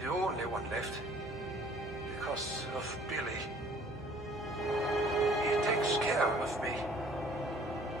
the only one left. Because of Billy. He takes care of me.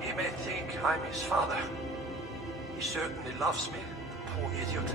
He may think I'm his father. He certainly loves me, the poor idiot.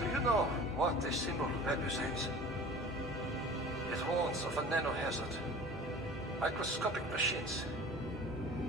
Do you know what this symbol represents? It warns of a nanohazard. Microscopic machines.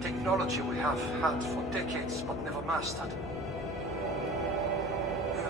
Technology we have had for decades but never mastered.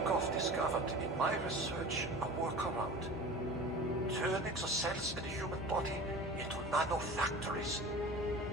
Murkoff discovered in my research a workaround. Turning the cells in the human body into nanofactories.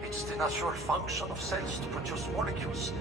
It's the natural function of cells to produce molecules,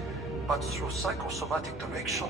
but through psychosomatic direction,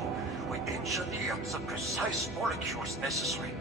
we engineered the precise molecules necessary.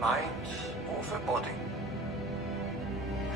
Mind over body.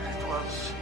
It was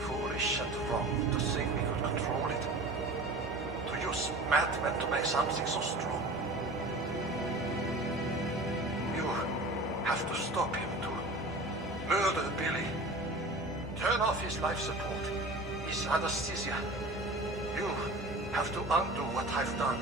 foolish and wrong to think use to make something so strong. You have to stop him to murder Billy. Turn off his life support, his anesthesia. You have to undo what I've done.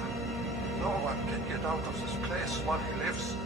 No one can get out of this place while he lives.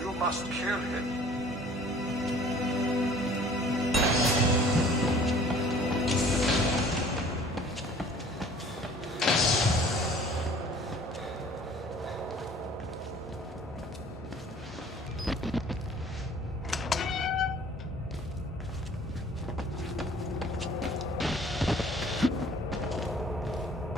You must kill him.